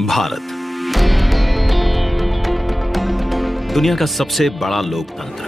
भारत। दुनिया का सबसे बड़ा लोकतंत्र।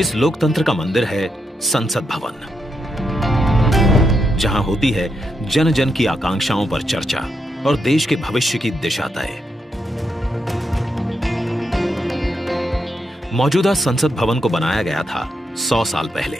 इस लोकतंत्र का मंदिर है संसद भवन। जहाँ होती है जन जन की आकांक्षाओं पर चर्चा और देश के भविष्य की दिशा तय। मौजूदा संसद भवन को बनाया गया था सौ साल पहले।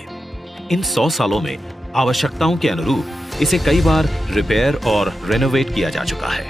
इन सौ सालों में आवश्यकताओं के अनुरूप इसे कई बार रिपेयर और रेनोवेट किया जा चुका है।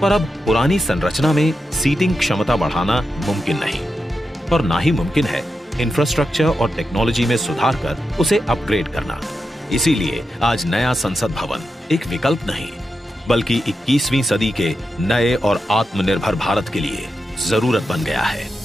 पर अब पुरानी संरचना में सीटिंग क्षमता बढ़ाना मुमकिन नहीं। और ना ही मुमकिन है इंफ्रास्ट्रक्चर और टेक्नोलॉजी में सुधार कर उसे अपग्रेड करना। इसीलिए आज नया संसद भवन एक विकल्प नहीं, बल्कि 21वीं सदी के नए और आत्मनिर्भर भारत के लिए ज़रूरत बन गया है।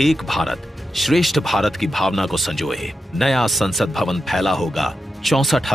एक भारत, श्रेष्ठ भारत की भावना को संजोए। नया संसद भवन फैला होगा चौसठ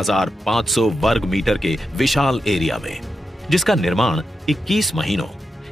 वर्ग मीटर के विशाल एरिया में, जिसका निर्माण 21 महीनों,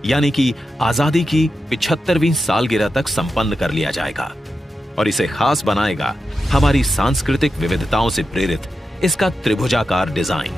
यानी कि आज़ादी की पिछहत्तरवीं सालगिरह तक संपन्न कर लिया जाएगा। और इसे खास बनाएगा हमारी सांस्कृतिक विविधताओं से प्रेरित इसका त्रिभुजाकार डिज़ाइन।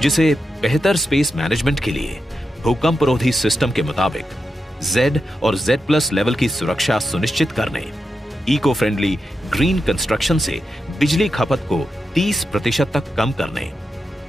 जिसे बेहतर स्पेस मैनेजमेंट के लिए भूकंपरोधी सिस्टम के मुताबिक Z और Z प्लस लेवल की सुरक्षा सुनिश्चित करने इको फ्रेंडली ग्रीन कंस्ट्रक्शन से बिजली खपत को 30 प्रतिशत तक कम करने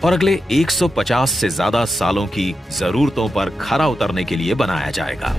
और अगले 150 से ज़्यादा सालों की जरूरतों पर खरा उतरने के लिए बनाया जाएगा।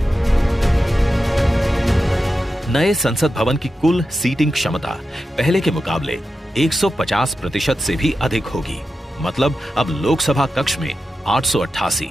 नए संसद भवन की कुल सीटिंग क्षमता पहले के मुकाबले 150 प्रतिशत से भी अधिक होगी। मतलब अब लोकसभा कक्ष में 888,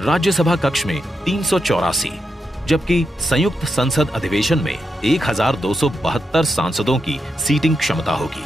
राज्यसभा कक्ष में तीन सौ चौरासी, जबकि संयुक्त संसद अधिवेशन में 1272 सांसदों की सीटिंग क्षमता होगी।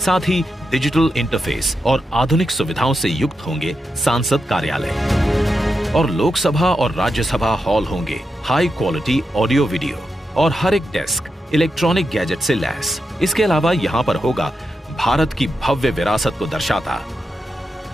साथ ही डिजिटल इंटरफेस और आधुनिक सुविधाओं से युक्त होंगे सांसद कार्यालय। और लोकसभा और राज्यसभा हॉल होंगे हाई क्वालिटी ऑडियो वीडियो और हर एक डेस्क इलेक्ट्रॉनिक गैजेट से लैस। इसके अलावा यहाँ पर होगा भारत की भव्य विरासत को दर्शाता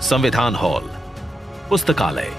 संविधान हॉल, पुस्तकालय।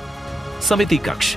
समिति कक्ष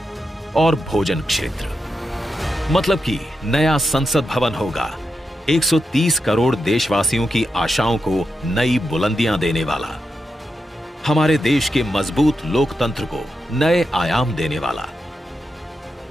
और भोजन क्षेत्र। मतलब कि नया संसद भवन होगा। 130 करोड़ देशवासियों की आशाओं को नई बुलंदियाँ देने वाला। हमारे देश के मज़बूत लोकतंत्र को नए आयाम देने वाला।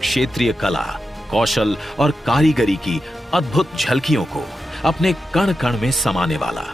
क्षेत्रीय कला, कौशल और कारीगरी की अद्भुत झलकियों को अपने कण कण में समाने वाला।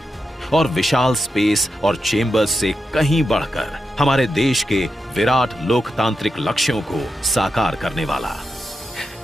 और विशाल स्पेस और चेंबर्स से कहीं बढ़कर हमारे देश के विराट लोकतांत्रिक लक्ष्यों को साकार करने वाला।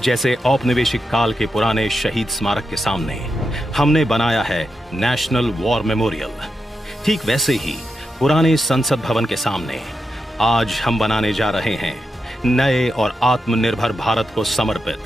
जैसे औपनिवेशिक काल के पुराने शहीद स्मारक के सामने हमने बनाया है नेशनल वॉर मेमोरियल ठीक वैसे ही पुराने संसद भवन के सामने आज हम बनाने जा रहे हैं नए और आत्मनिर्भर भारत को समर्पित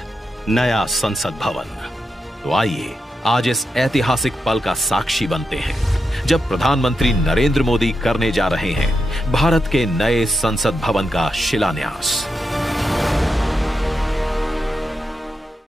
नया संसद भवन। तो आइए आज इस ऐतिहासिक पल का साक्षी बनते हैं। जब प्रधानमंत्री नरेंद्र मोदी करने जा रहे हैं, भारत के नए संसद भवन का शिलान्यास।